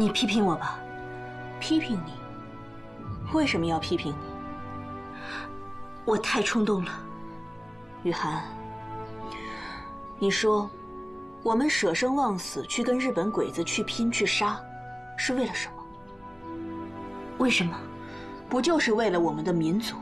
你批评我吧。批评你？为什么要批评你？我太冲动了。雨涵，你说我们舍生忘死去跟日本鬼子去拼去杀，是为了什么？为什么？不就是为了我们的民族，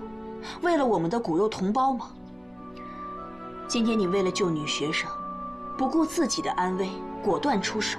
为了我们的骨肉同胞吗？今天你为了救女学生，不顾自己的安危，果断出手。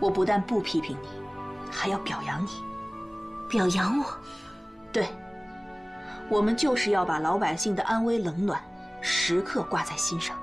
我不但不批评你，还要表扬你。表扬我？对，我们就是要把老百姓的安危冷暖时刻挂在心上。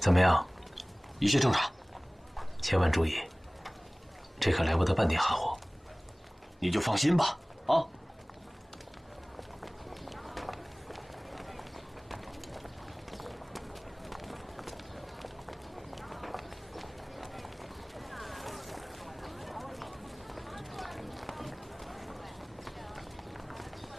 怎么样？一切正常，千万注意，这可来不得半点含糊。你就放心吧。啊，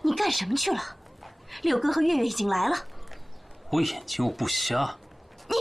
你干什么去了？六哥和月月已经来了。我眼睛又不瞎。你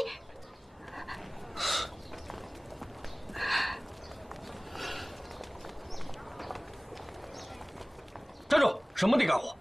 站住！什么地干活？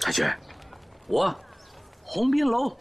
太君，我红滨楼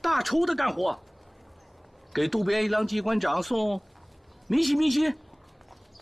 大厨的干活，给渡边一郎机关长送明信明信。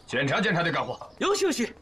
检查检查的干活。有休息。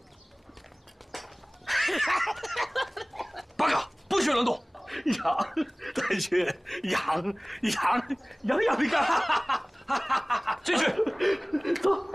八嘎，不许乱动！养太君，养养养养的干。继续。走。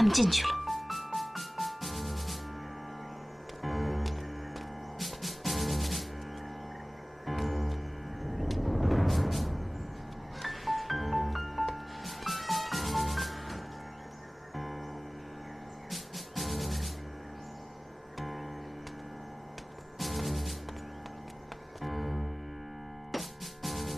他们进去了。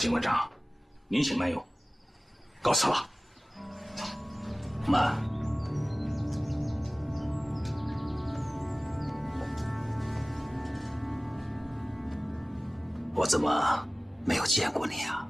警官长，您请慢用，告辞了。慢。我怎么没有见过你啊？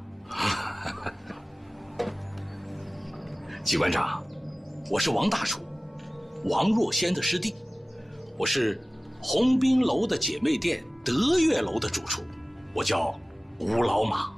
机关长，我是王大厨，王若仙的师弟，我是红宾楼的姐妹店德月楼的主厨，我叫。吴老马，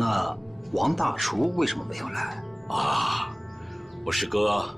那王大厨为什么没有来？啊，我师哥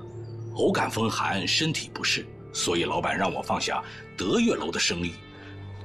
偶感风寒，身体不适，所以老板让我放下德月楼的生意，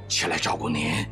前来照顾您。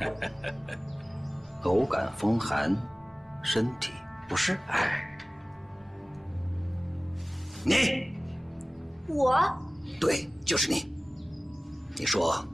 偶感风寒，身体不适。哎，你，我，对，就是你。你说。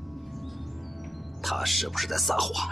他是不是在撒谎？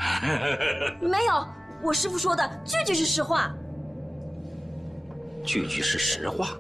没有，我师傅说的句句是实话。句句是实话。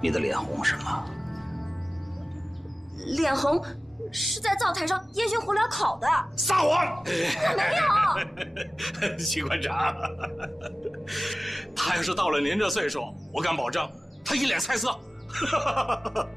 你的脸红什么？脸红是在灶台上烟熏火燎烤的。撒谎！我 没有。齐馆长，他要是到了您这岁数，我敢保证，他一脸菜色。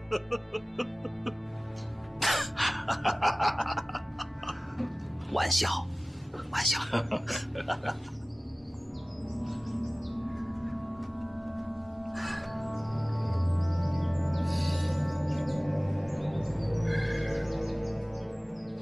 玩笑，玩笑。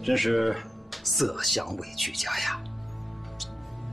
真是色香味俱佳呀！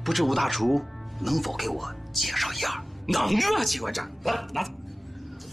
不知吴大厨能否给我介绍一二？能啊，机关长，来拿走。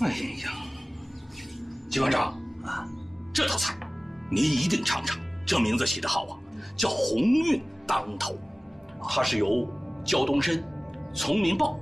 哎呀，机关长啊，这道菜您一定尝尝。这名字起得好啊，叫鸿运当头。它是由胶东参、丛明鲍、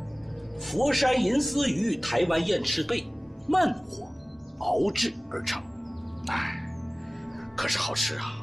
佛山银丝鱼、台湾燕翅贝慢火熬制而成。哎，可是好吃啊！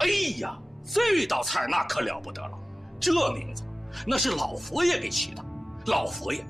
哎呀，这道菜那可了不得了，这名字那是老佛爷给起的。老佛爷，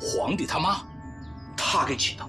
皇帝他妈。他给起的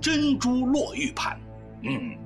珍珠落玉盘，嗯，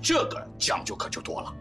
这个讲究可就多了。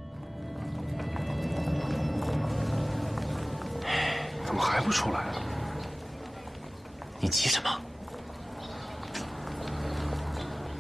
么还不出来啊？你急什么？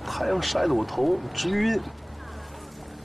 太阳晒得我头直晕。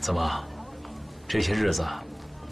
怎么，这些日子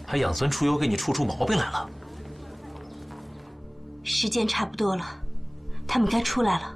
还养尊处优，给你处出毛病来了？时间差不多了，他们该出来了。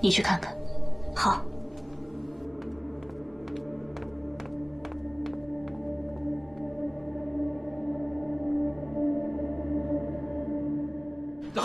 你去看看，好。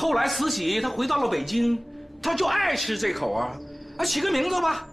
后来慈禧她回到了北京，她就爱吃这口啊，啊，起个名字吧，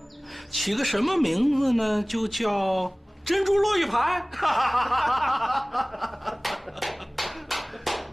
起个什么名字呢？就叫珍珠落玉盘，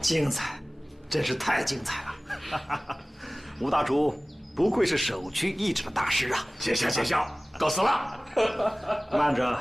精彩，真是太精彩了！吴大厨不愧是首屈一指的大师啊！谢谢谢谢，告辞了。慢着，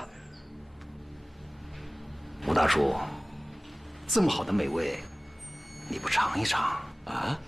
吴大厨，这么好的美味，你不尝一尝啊？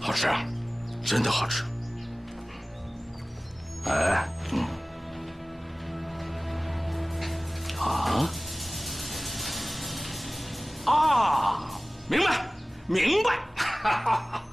好吃，真的好吃。哈哈哈。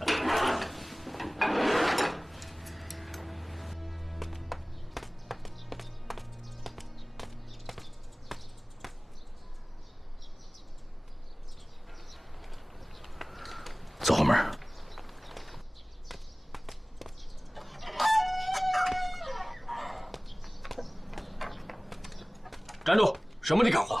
站住！什么你干活？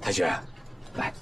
太君，来，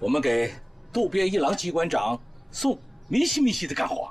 我们给渡边一郎机关长送米西米西的干活，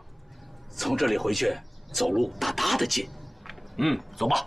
从这里回去走路大大的近。嗯，走吧。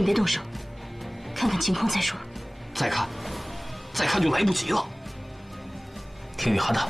先别动手，看看情况再说。再看，再看就来不及了。听雨涵的。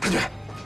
太君，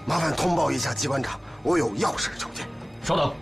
麻烦通报一下机关长，我有要事求见。稍等，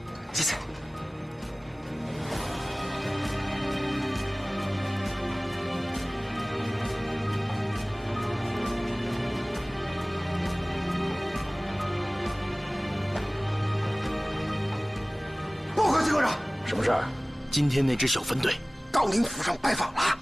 今天那支小分队到您府上拜访了。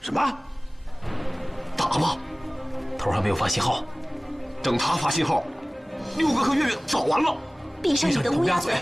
什么？打了？头还没有发信号，等他发信号，六哥和月月早完了。闭上你的乌鸦嘴！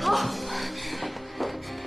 好，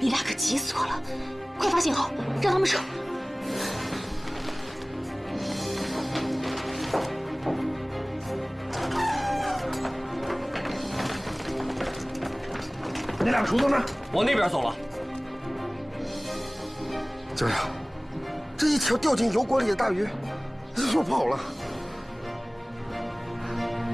你俩可急死我了！快发信号，让他们撤。往那边走了。机关长，这一条掉进油锅里的大鱼又跑了。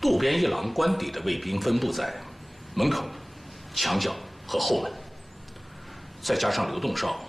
渡边一郎官邸的卫兵分布在门口、墙角和后门，再加上流动哨，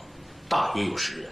大约有十人。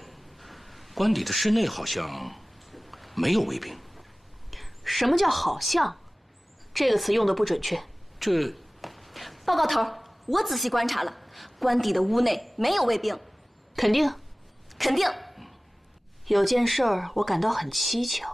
官邸的室内好像没有卫兵。什么叫好像？这个词用的不准确。这报告头儿，我仔细观察了，官邸的屋内没有卫兵，肯定。肯定。有件事儿我感到很蹊跷。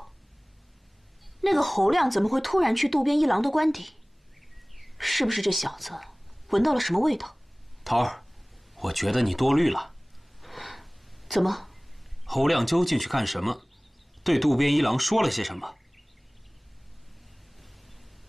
那个侯亮怎么会突然去渡边一郎的官邸？是不是这小子闻到了什么味道？头儿，我觉得你多虑了。怎么？侯亮究竟去干什么？对渡边一郎说了些什么？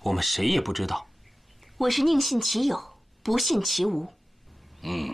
我们谁也不知道。我是宁信其有，不信其无。嗯。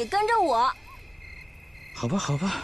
你跟着我。好吧，好吧，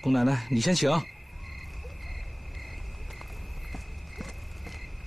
姑奶奶，你先请。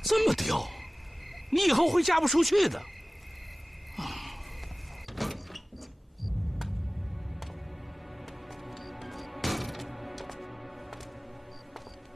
这么刁，你以后会嫁不出去的。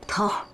头儿，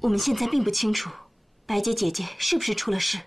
我们现在并不清楚白洁姐姐是不是出了事，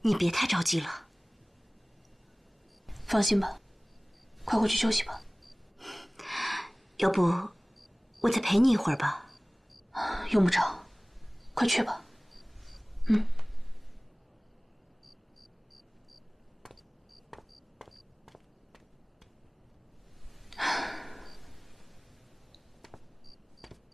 你别太着急了。放心吧，快回去休息吧。要不，我再陪你一会儿吧。用不着，快去吧。嗯。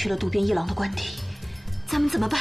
去了渡边一郎的官邸，咱们怎么办？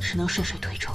只能顺水推舟。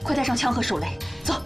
快带上枪和手雷，走。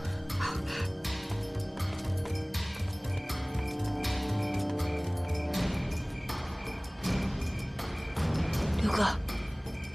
刘哥，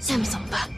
下面怎么办？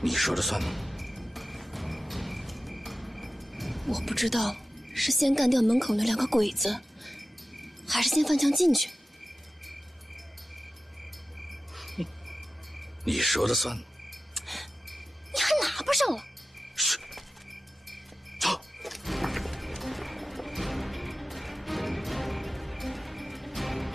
你说了算吗。我不知道是先干掉门口那两个鬼子。先翻墙进去。你说的算。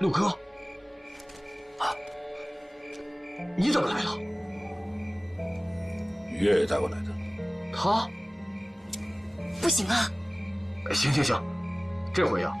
六哥，啊，你怎么来了？月月带我来的。他？不行啊！行行行，这回呀，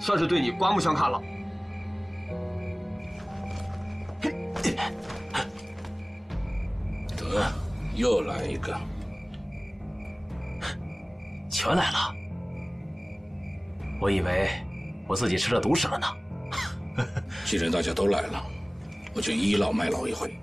算是对你刮目相看了。得，又来一个。全来了。我以为我自己吃了独食了呢。既然大家都来了，我就倚老卖老一回。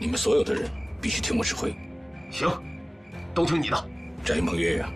你们所有的人必须听我指挥。行，都听你的。翟梦月月，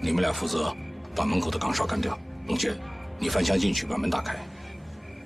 你们俩负责把门口的岗哨干掉。龙杰，你翻墙进去把门打开。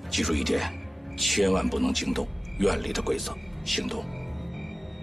记住一点，千万不能惊动院里的鬼子。行动。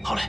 好嘞。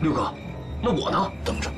六哥，那我呢？等着。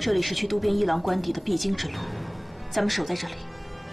这里是去渡边一郎官邸的必经之路，咱们守在这里，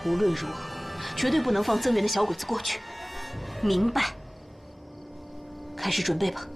无论如何，绝对不能放增援的小鬼子过去。明白。开始准备吧。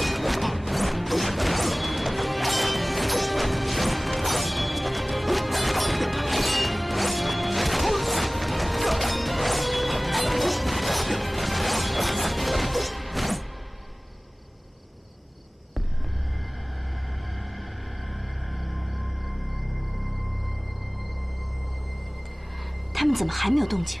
怎么还没有动静？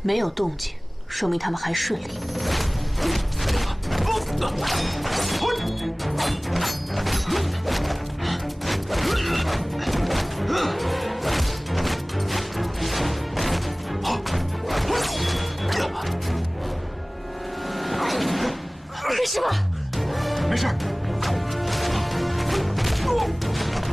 没有动静，说明他们还顺利。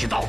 知道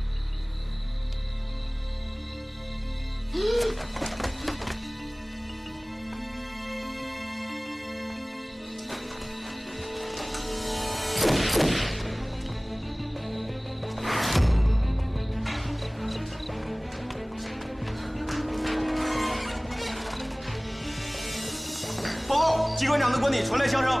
机关长的官邸传来枪声，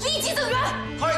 立即增援。嗨，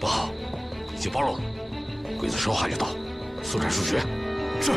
不好，已经暴露了，鬼子说话就到，速战速决。是。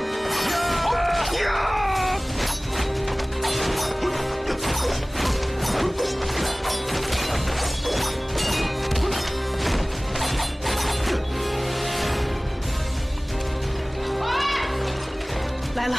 来了，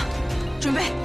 准备。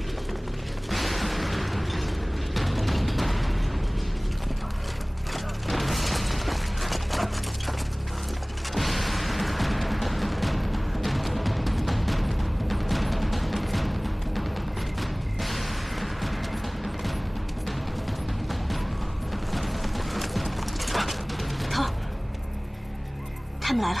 来了，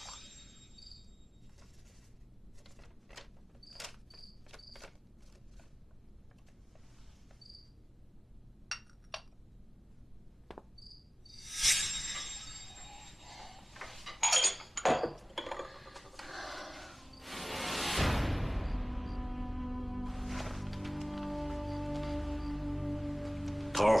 头儿，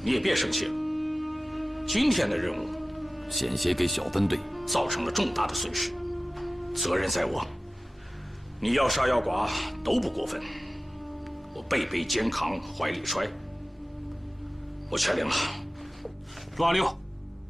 你也别生气了。今天的任务险些给小分队造成了重大的损失，责任在我。你要杀要剐都不过分，我背背肩扛怀里揣，我全领了。陆阿六，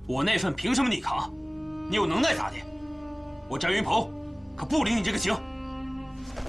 我那份凭什么你扛？你有能耐咋的？我翟云鹏可不领你这个情。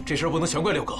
这事儿不能全怪六哥，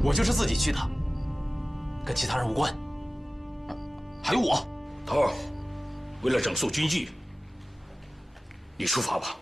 我就是自己去的，跟其他人无关。还有我，头儿，为了整肃军纪，你出发吧。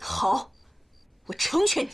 好，我成全你。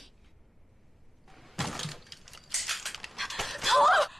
头儿，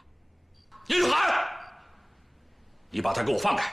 叶雨涵，你把他给我放开！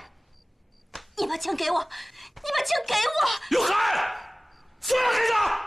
你把枪给我，你把枪给我！雨涵，放开他！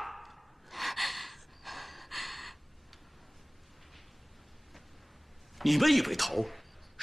你们以为头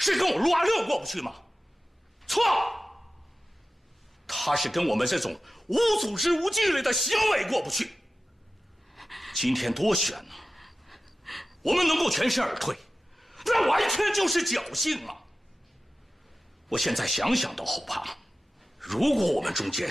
是跟我陆阿六过不去吗？错，他是跟我们这种无组织、无纪律的行为过不去。今天多选呢，我们能够全身而退，那完全就是侥幸啊！我现在想想都后怕。如果我们中间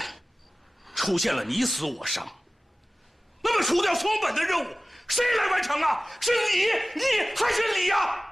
出现了你死我伤，那么除掉松本的任务谁来完成啊？是你，你还是你呀？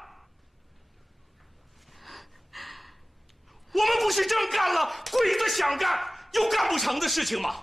我们不是正干了鬼子想干又干不成的事情吗？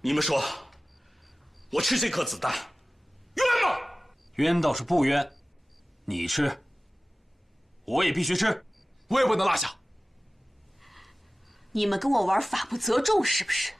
你们说，我吃这颗子弹冤吗？冤倒是不冤，你吃，我也必须吃，我也不能落下。你们跟我玩法不责众是不是？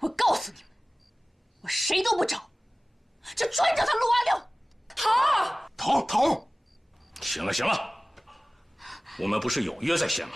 我告诉你们，我谁都不找，就专找他陆阿六。他头头，行了行了，我们不是有约在先吗？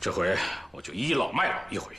这回我就倚老卖老一回，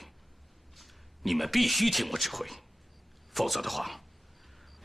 你们必须听我指挥，否则的话，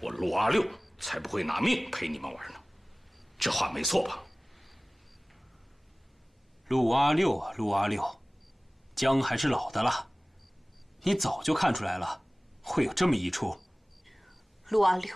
我陆阿六才不会拿命陪你们玩呢。这话没错吧？陆阿六啊，陆阿六，姜还是老的辣。你早就看出来了，会有这么一出。陆阿六，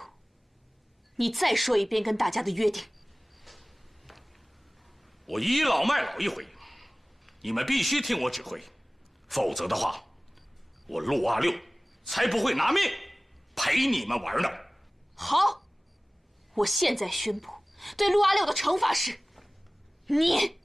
你再说一遍跟大家的约定。我倚老卖老一回，你们必须听我指挥，否则的话，我陆阿六才不会拿命陪你们玩呢。好，我现在宣布，对陆阿六的惩罚是，你。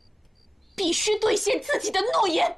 必须兑现自己的诺言。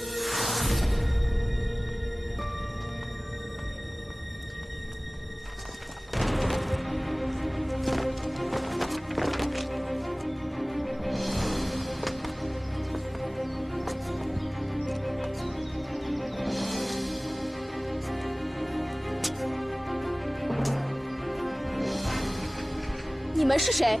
是谁？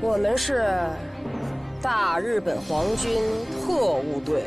我们是大日本皇军特务队。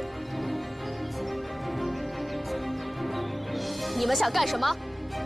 你们想干什么？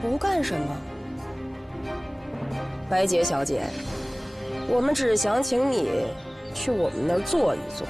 不干什么。白洁小姐，我们只想请你去我们那儿坐一坐。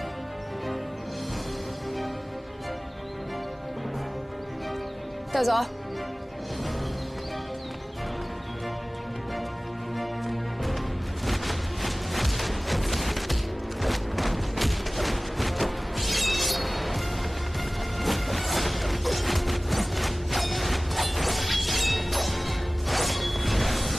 带走。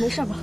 没事吧？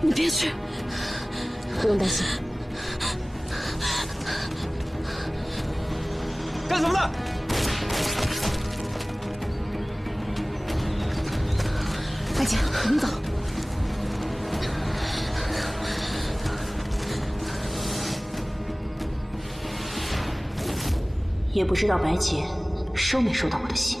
知道白洁收没收到我的信。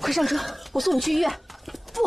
快上车，我送你去医院。不，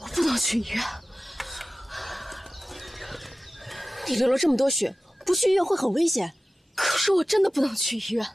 我不能去医院。你流了这么多血，不去医院会很危险。可是我真的不能去医院，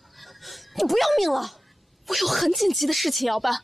你不要命了？我有很紧急的事情要办。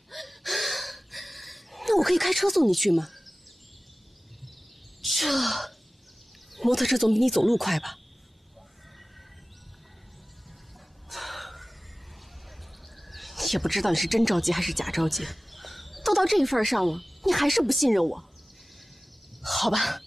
那我可以开车送你去吗？这摩托车总比你走路快吧？也不知道你是真着急还是假着急，都到这份上了，你还是不信任我？好吧，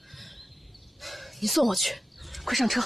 你送我去，快上车。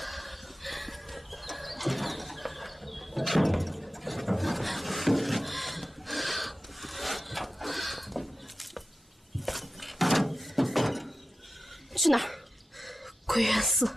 去哪儿？归元寺。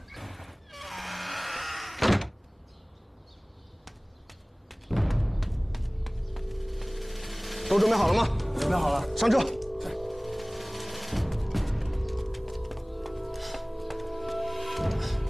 都准备好了吗？准备好了，上车。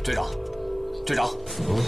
队长，队长，嗯，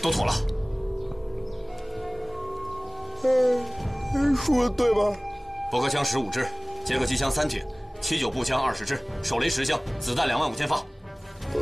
都妥了。嗯，说的对吧？驳壳枪十五支，捷克机枪三挺，七九步枪二十支，手雷十箱，子弹两万五千发。嗯，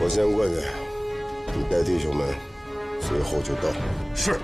我先过去，你带弟兄们随后就到。是。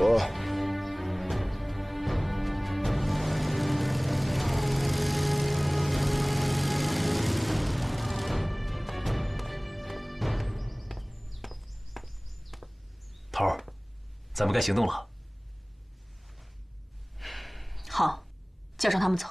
走。头儿，咱们该行动了。好，叫上他们走。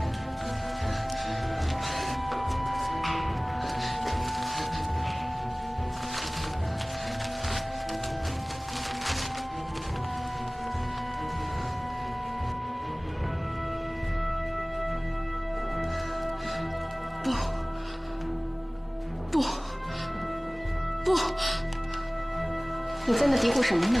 你在那嘀咕什么呢？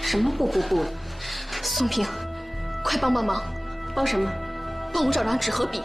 什么不不不的？宋平，快帮帮忙！帮什么？帮我找张纸和笔。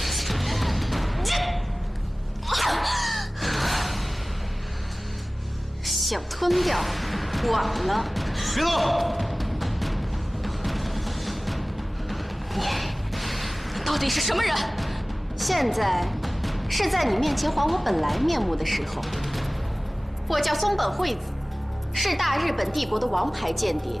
我的王牌间谍。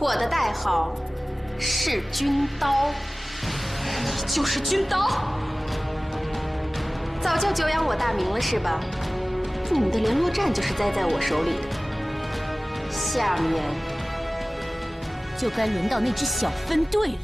我的代号是军刀。你就是军刀？早就久仰我大名了是吧？你们的联络站就是栽在我手里的。下面就该轮到那支小分队了。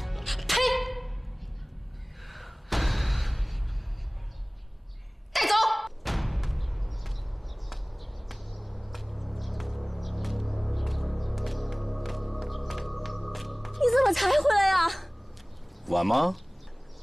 吗？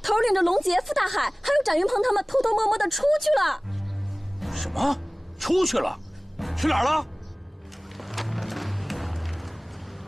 头领着龙杰、傅大海还有展云鹏他们偷偷摸摸的出去了。什么？出去了？去哪儿了？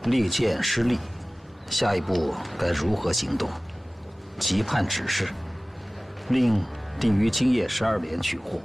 利剑失利，下一步该如何行动？急盼指示。令定于今夜十二点取货，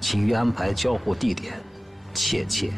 请于安排交货地点，切切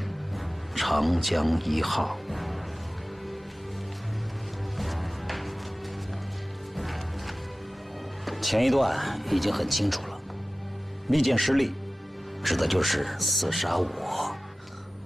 长江一号。前一段已经很清楚了，密剑失利，指的就是刺杀我。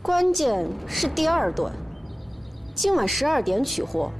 关键是第二段，今晚十二点取货。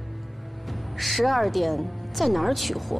十二点在哪儿取货？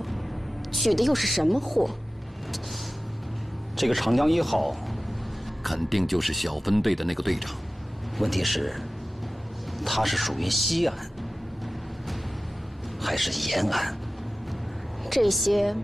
取的又是什么货？这个长江一号，肯定就是小分队的那个队长。问题是，他是属于西安还是延安？这些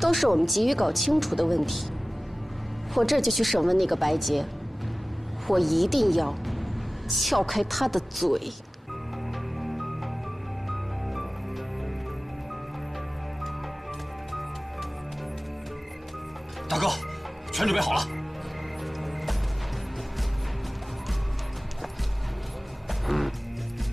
都是我们急于搞清楚的问题。我这就去审问那个白洁，我一定要撬开他的嘴。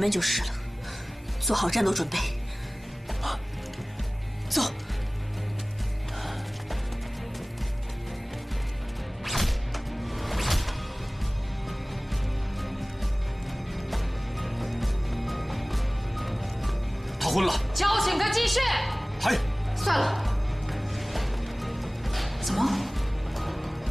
前面就是了，做好战斗准备。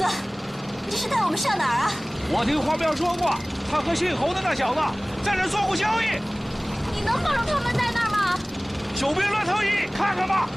哥，你是带我们上哪儿啊？我听花彪说过，他和姓侯的那小子在这做过交易。你能保证他们在那儿吗？久兵乱投医，看看吧。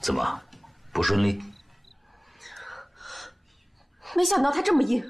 怎么，不顺利？没想到他这么硬。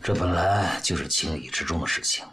这本来就是情理之中的事情，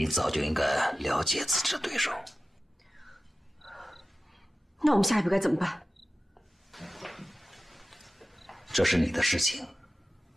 你早就应该了解自己的对手。那我们下一步该怎么办？这是你的事情，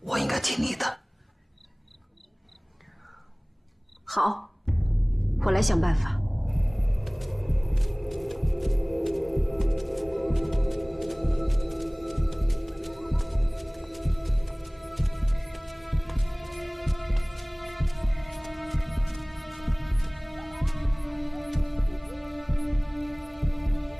我应该听你的。好，我来想办法。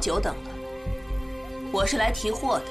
久等了，我是来提货的。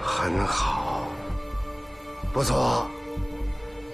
很好，不错，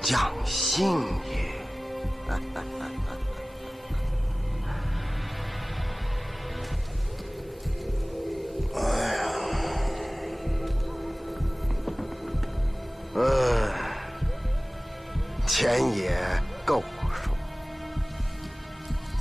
讲信也。哎呀，嗯，钱也够数。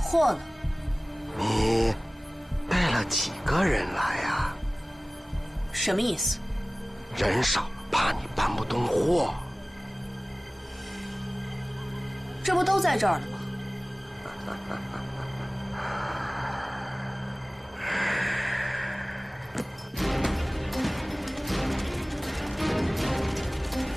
货呢？你带了几个人来呀？什么意思？人少了，怕你搬不动货。这不都在这儿呢吗？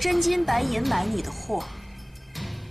真金白银买你的货，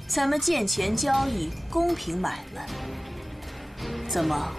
咱们见钱交易，公平买卖。怎么？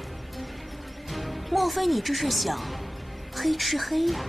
莫非你这是想黑吃黑呀、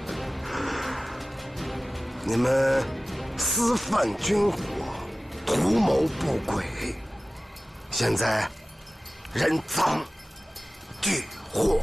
你们私贩军火，图谋不轨，现在人赃俱获。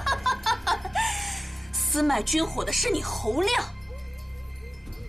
私卖军火的是你侯亮，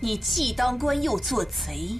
你既当官又做贼，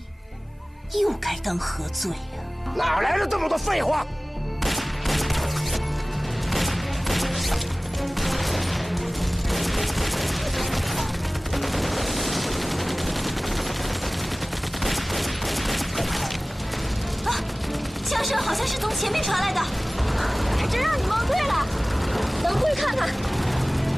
又该当何罪呀、哪来的这么多废话？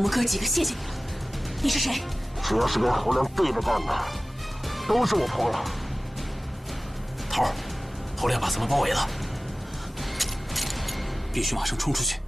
我们哥几个谢谢你了。你是谁？只要是跟侯亮对着干的，都是我朋友。头儿，侯亮把咱们包围了，必须马上冲出去，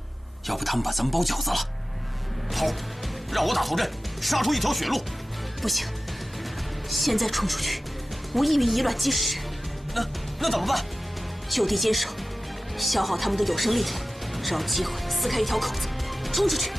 要不他们把咱们包饺子了。头儿，让我打头阵，杀出一条血路。不行，现在冲出去，无异于以卵击石。那那怎么办？就地坚守，消耗他们的有生力量，找机会撕开一条口子，冲出去。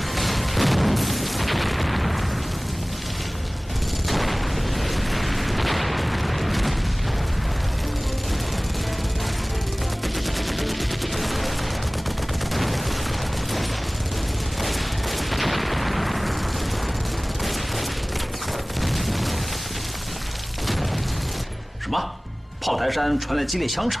台山传来激烈枪声。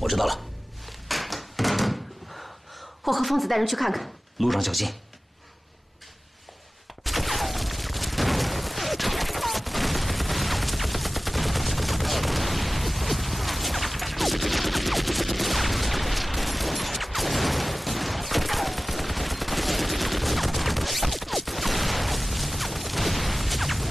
我知道了，我和疯子带人去看看。路上小心。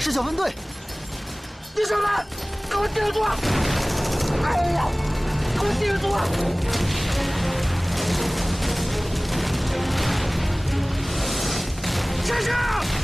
是小分队。你什么？给我顶住！哎呀，给我顶住！先生！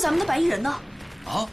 咱们的白衣人呢？啊！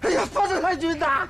哎呀，方志太军呐！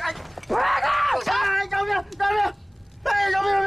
哎，快看！哎，饶命！饶命！哎，饶命！饶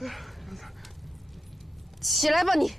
命！起来吧你！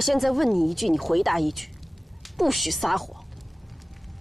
我现在问你一句，你回答一句，不许撒谎。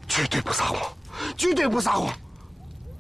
绝对不撒谎，绝对不撒谎。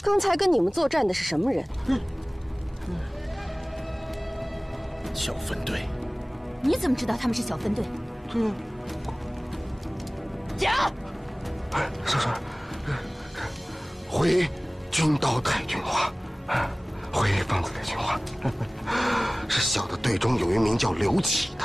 刚才跟你们作战的是什么人？嗯小分队。你怎么知道他们是小分队？嗯，讲。哎，少帅，回军刀太君话，回方子太君话，是小的队中有一名叫刘启的，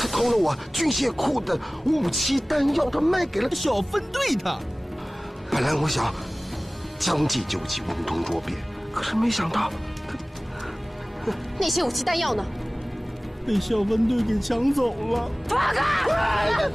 他偷了我军械库的武器弹药，他卖给了小分队的。本来我想将计就计，瓮中捉鳖，可是没想到 那些武器弹药呢？被小分队给抢走了。放开！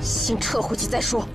先撤回去再说。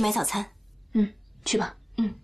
去买早餐。嗯，去吧。嗯。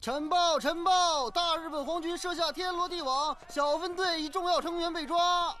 晨报，晨报！大日本皇军设下天罗地网，小分队一重要成员被抓。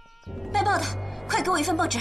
卖报的，快给我一份报纸。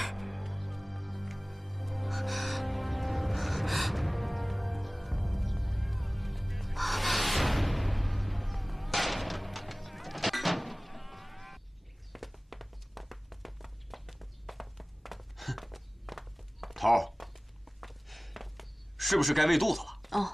是不是该喂肚子了？哦，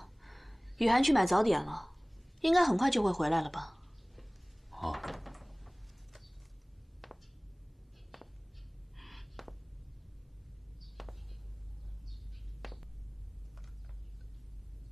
雨涵去买早点了，应该很快就会回来了吧？哦。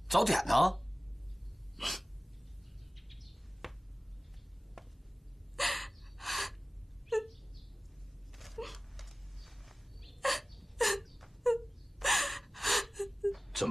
早点呢？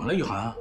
么了，雨涵？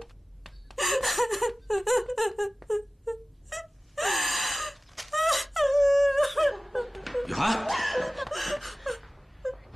雨涵，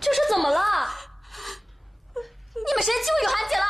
这是怎么了？你们谁欺负雨涵姐了？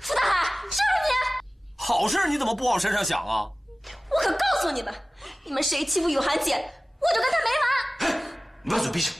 傅大海，是不是你？好事你怎么不往身上想啊？我可告诉你们，你们谁欺负雨涵姐，我就跟他没完！你把嘴闭上，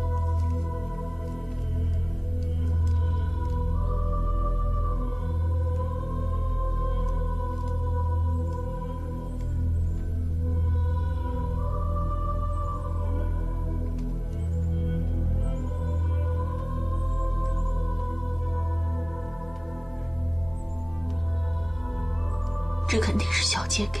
这肯定是小姐给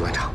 局官长，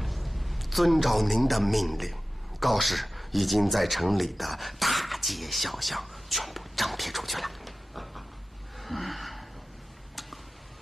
遵照您的命令，告示已经在城里的大街小巷全部张贴出去了。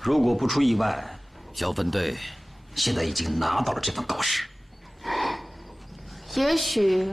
如果不出意外，小分队现在已经拿到了这份告示。也许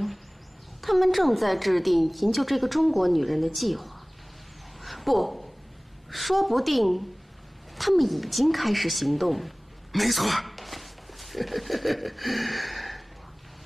他们正在制定营救这个中国女人的计划，不，说不定他们已经开始行动了。没错。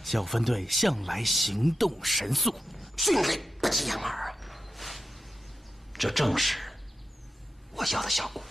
小分队向来行动神速，迅雷不及掩耳，这正是我要的效果。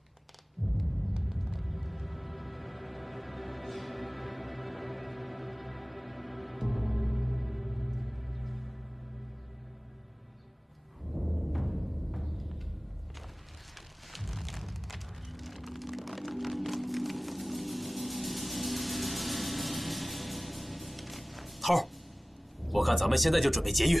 咱们现在就准备劫狱，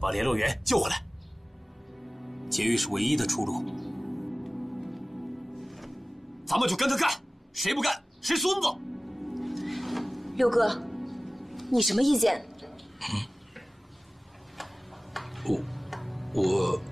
把联络员救回来。劫狱是唯一的出路，咱们就跟他干，谁不干谁孙子。六哥，你什么意见？我我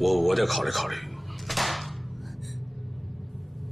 我我得考虑考虑。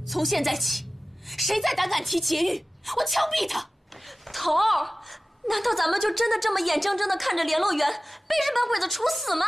从现在起，谁再胆敢提劫狱，我枪毙他！头儿，难道咱们就真的这么眼睁睁的看着联络员被日本鬼子处死吗？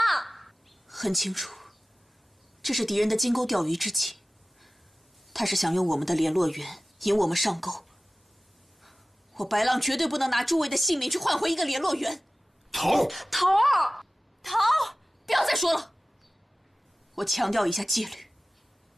很清楚，这是敌人的金钩钓鱼之计。他是想用我们的联络员引我们上钩。我白浪绝对不能拿诸位的性命去换回一个联络员。头头儿，头，不要再说了。我强调一下纪律，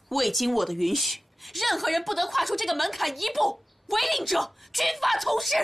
未经我的允许，任何人不得跨出这个门槛一步。违令者，军法从事。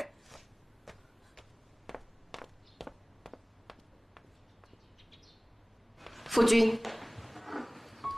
夫君，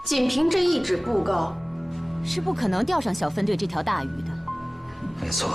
仅凭这一纸布告，是不可能钓上小分队这条大鱼的。没错。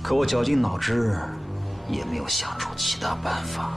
可我绞尽脑汁，也没有想出其他办法。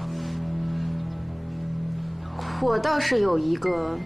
我倒是有一个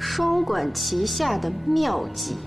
双管齐下的妙计。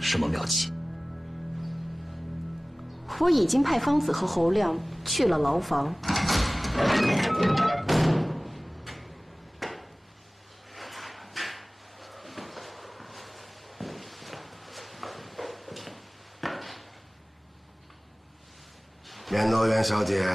什么妙计？我已经派方子和侯亮去了牢房。联络员小姐，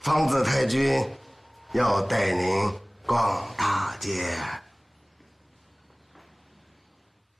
方子太君要带您逛大街。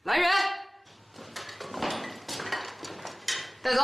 来人，带走。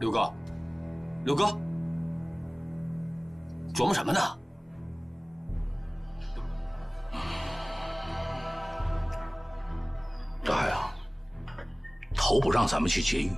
刘哥，刘哥，琢磨什么呢？大海啊，头不让咱们去劫狱，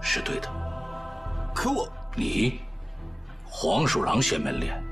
是对的。可我你，黄鼠狼掀门脸，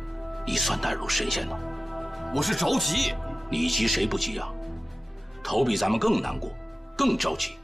你算带入神仙呢。我是着急，你急谁不急啊？头比咱们更难过，更着急。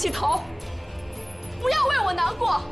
起头，不要为我难过。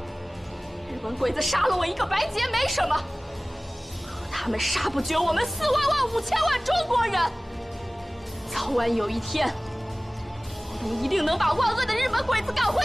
日本鬼子杀了我一个白洁没什么，可他们杀不绝我们四万万五千万中国人。早晚有一天，我们一定能把万恶的日本鬼子赶回